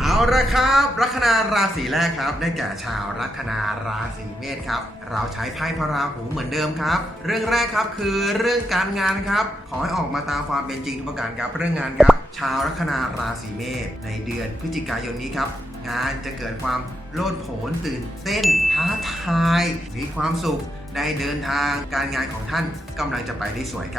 เอาละครับลัคนาราศีแรกครับ ได้แก่ชาวลัคนาราศีเมษครับ เราใช้ไพ่พระราหูเหมือนเดิมครับ เรื่องแรกครับคือเรื่องการงานครับ ขอให้ออกมาตามความเป็นจริงทุกประการครับเรื่องงานครับ ชาวลัคนาราศีเมษในเดือนพฤศจิกายนนี้ครับงานจะเกิดความโลดโผนตื่นเต้นท้าทาย มีความสุข ได้เดินทางการงานของท่านกำลังจะไปได้สวยค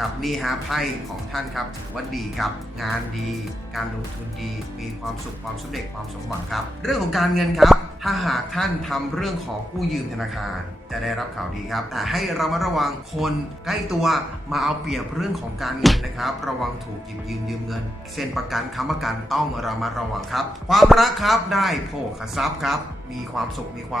รับนี่ฮะไพ่ของท่านครับถือว่าดีครับ งานดี การลงทุนดี มีความสุขความสำเร็จความสมหวังครับ เรื่องของการเงินครับ ถ้าหากท่านทำเรื่องของกู้ยืมธนาคาร จะได้รับข่าวดีครับ แต่ให้เรามาระวังคนใกล้ตัวมาเอาเปรียบเรื่องของการเงินนะครับ ระวังถูกหยิบยืมยืมเงินเซ็นประกันค้ำประกันต้องเระมัดระวังครับ ความรักครับได้โภคทรัพย์ครับ มีความสุขมีควา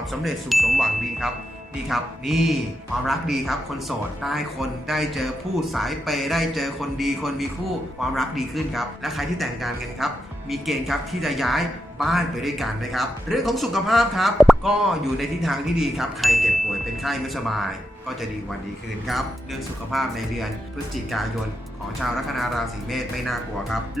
มสำเร็จสุขสมหวังดีครับ นี่ครับ นี่ความรักดีครับ คนโสดได้คนได้เจอผู้สายเปย์ได้เจอคนดีคนมีคู่ความรักดีขึ้นครับ และใครที่แต่งงานกันครับ มีเกณฑ์ครับที่จะย้ายบ้านไปด้วยกันนะครับ เรื่องของสุขภาพครับ ก็อยู่ในทิศทางที่ดีครับ ใครเจ็บป่วยเป็นไข้ไม่สบาย ก็จะดีวันดีคืนครับ เรื่องสุขภาพในเดือนพฤศจิกายน ของชาวลัคนาราศีเมษไม่น่ากลัวครับ เ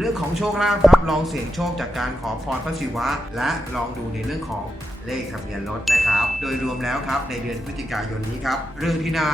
รื่องของโชคลาภครับ ลองเสี่ยงโชคจากการขอพรพระศิวะ และลองดูในเรื่องของ เลขทะเบียนรถนะครับ โดยรวมแล้วครับในเดือนพฤศจิกายนนี้ครับเรื่องที่น่า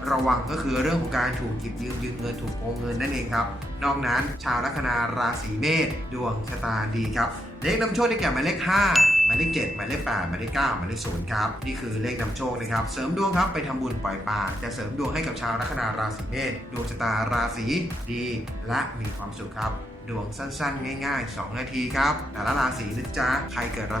ระวังก็คือเรื่องของการถูกหยิบยืมยืมเงินถูกโกงเงินนั่นเองครับ นอกนั้นชาวลัคนาราศีเมษดวงชะตาดีครับ เลขนำโชคได้แก่หมายเลข 5 หมายเลข 7 หมายเลข 8 หมายเลข 9 หมายเลข 0 ครับ นี่คือเลขนำโชคนะครับ เสริมดวงครับไปทำบุญปล่อยปลาจะเสริมดวงให้กับชาวลัคนาราศีเมษดวงชะตาราศีดี และมีความสุขครับ ดวงสั้นๆ ง่าย ๆ 2 นาทีครับ แต่ละราศีนะจ๊ะ ใครเกิดรา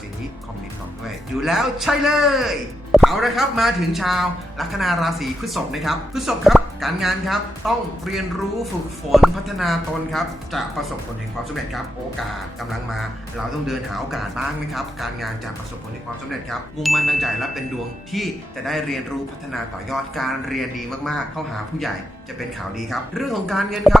ศีนี้คอมเมนต์บอกด้วยอยู่แล้วใช่เลย เอาละครับมาถึงชาวลัคนาราศีพฤษภนะครับพฤษภครับการงานครับต้องเรียนรู้ฝึกฝนพัฒนาตนครับจะประสบผลแห่งความสำเร็จครับ โอกาสกำลังมา เราต้องเดินหาโอกาสบ้างนะครับ การงานจะประสบผลแห่งความสำเร็จครับมุ่งมั่นตั้งใจและเป็นดวงที่จะได้เรียนรู้พัฒนาต่อยอดการเรียนดีมากๆ เข้าหาผู้ใหญ่จะเป็นข่าวดีครับ เรื่องของการเงินครั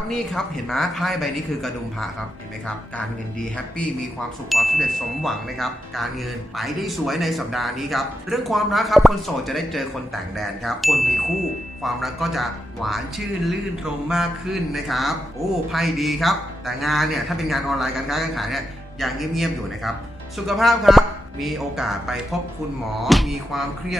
บนี่ครับ เห็นไหมไพ่ใบนี้คือกระดุมพระครับเห็นไหมครับ การเงินดีแฮปปี้มีความสุขความสำเร็จสมหวังนะครับ การเงินไปได้สวยในสัปดาห์นี้ครับเรื่องความรักครับคนโสดจะได้เจอคนแต่งแดนครับ คนมีคู่ ความรักก็จะหวานชื่นลื่นรมมากขึ้นนะครับ โอ้ไพ่ดีครับ แต่งานเนี่ยถ้าเป็นงานออนไลน์การค้าการขายเนี่ยอย่างเงียบๆอยู่นะครับ สุขภาพครับ มีโอกาสไปพบคุณหมอ มีความเครีย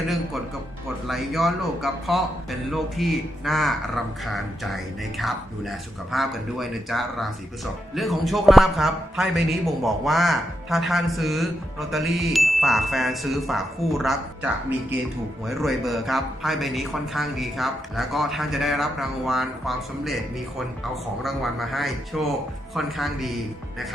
ดเรื่องกดกับกดไหลย้อนโรคกระเพาะเป็นโรคที่น่ารำคาญใจนะครับ ดูแลสุขภาพกันด้วยนะจ๊ะราศีพฤษภเรื่องของโชคลาภครับไพ่ใบนี้บ่งบอกว่า ถ้าท่านซื้อลอตเตอรี่ ฝากแฟนซื้อฝากคู่รัก จะมีเกณฑ์ถูกหวยรวยเบอร์ครับไพ่ใบนี้ค่อนข้างดีครับ แล้วก็ท่านจะได้รับรางวัลความสำเร็จมีคนเอาของรางวัลมาให้โชคค่อนข้างดีนะค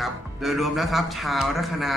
รับ โดยรวมแล้วครับ ชาวลัคนา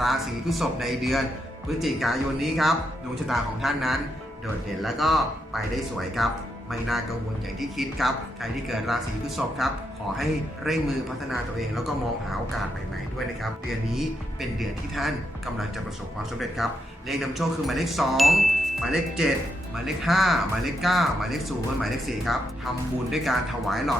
ราศีพฤษภในเดือนพฤศจิกายนนี้ครับดวงชะตาของท่านนั้น โดดเด่นแล้วก็ไปได้สวยครับ ไม่น่ากังวลอย่างที่คิดครับใครที่เกิดราศีพฤษภครับ ขอให้เร่งมือพัฒนาตัวเอง แล้วก็มองหาโอกาสใหม่ ๆ ด้วยนะครับ เดือนนี้เป็นเดือนที่ท่านกำลังจะประสบความสำเร็จครับเลขนำโชคคือหมายเลข 2 หมายเลข 7 มายเลข 5 หมายเลข 9 หมายเลข0หมายเลข4ครับทำบุญด้วยการถวายหลอ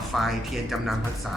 ดไฟเทียนจำนำพรรษา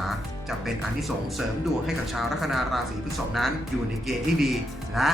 จะเป็นอันที่สงส์เสริมดวงให้กับชาวลัคนาราศีพฤษภนั้น อยู่ในเกณฑ์ที่ดี และ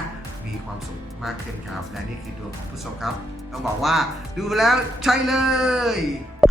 มีความสุขมากขึ้นครับ และนี่คือดวงของพฤษภครับ ต้องบอกว่าดูแล้วใช่เลย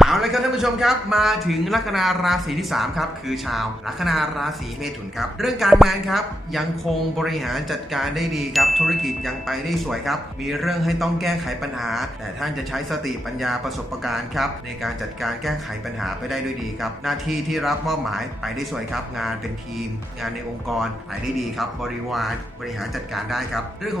เอาละครับท่านผู้ชมครับ มาถึงลัคนาราศีที่ 3 ครับ คือชาวลัคนาราศีเมถุนครับ เรื่องการงานครับ ยังคงบริหารจัดการได้ดีครับ ธุรกิจยังไปได้สวยครับ มีเรื่องให้ต้องแก้ไขปัญหา แต่ท่านจะใช้สติปัญญาประสบการณ์ครับ ในการจัดการแก้ไขปัญหาไปได้ด้วยดีครับ หน้าที่ที่รับมอบหมายไปได้สวยครับ งานเป็นทีม งานในองค์กรไปได้ดีครับ บริวารบริหารจัดการได้ครับ เรื่องข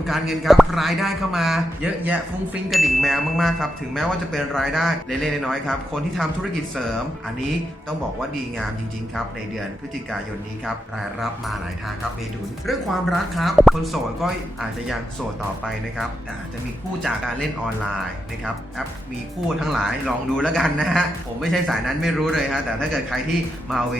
องการเงินครับ รายได้เข้ามา เยอะแยะฟุ้งฟิ้งกระดิ่งแมวมากๆครับ ถึงแม้ว่าจะเป็นรายได้เล็กๆน้อยๆครับคนที่ทำธุรกิจเสริม อันนี้ต้องบอกว่าดีงามจริง ๆ ครับ ในเดือนพฤศจิกายนนี้ครับรายรับมาหลายทางครับเมถุน เรื่องความรักครับ คนโสดก็อาจจะยังโสดต่อไปนะครับอาจจะมีคู่จากการเล่นออนไลน์นะครับแอปมีคู่ทั้งหลายลองดูแล้วกันนะฮะผมไม่ใช่สายนั้นไม่รู้เลยฮะแต่ถ้าเกิดใครที่มาเว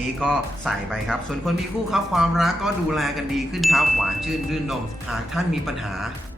นี้ก็ใส่ไปครับ ส่วนคนมีคู่ครับความรักก็ดูแลกันดีขึ้นครับหวานชื่นรื่นรมหากท่านมีปัญหา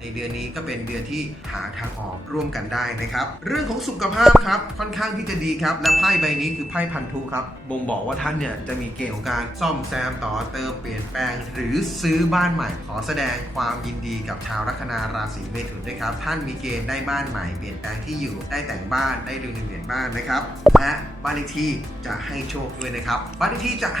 ในเดือนนี้ก็เป็นเดือนที่หาทางออกร่วมกันได้นะครับ เรื่องของสุขภาพครับค่อนข้างที่จะดีครับ และไพ่ใบนี้คือไพ่พันธุครับบ่งบอกว่าท่านเนี่ยจะมีเกณฑ์ของการซ่อมแซมต่อเติมเปลี่ยนแปลง หรือซื้อบ้านใหม่ขอแสดงความยินดีกับชาวลัคนาราศีเมถุนด้วยครับ ท่านมีเกณฑ์ได้บ้านใหม่เปลี่ยนแปลงที่อยู่ได้แต่งบ้านได้ดูเปลี่ยนบ้านนะครับและบ้านเลขที่จะให้โชคด้วยนะครับบ้านเลขที่จะใ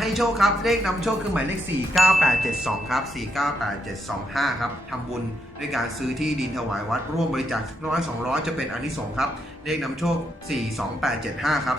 ห้โชคครับเลขนำโชคคือหมายเลข 49872 ครับ 49875ครับทำบุญด้วยการซื้อที่ดินถวายวัดร่วมบริจาคสักร้อย200 จะเป็นอนิสงส์ครับ เลขนำโชค 42875 ครับ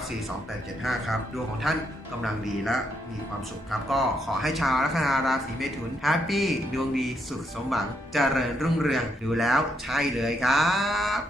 42875 ครับดวงของท่านกำลังดีและมีความสุขครับ ก็ขอให้ชาวลัคนาราศีเมถุนแฮปปี้ดวงดีสุขสมหวังเจริญรุ่งเรืองดูแล้วใช่เลยครับ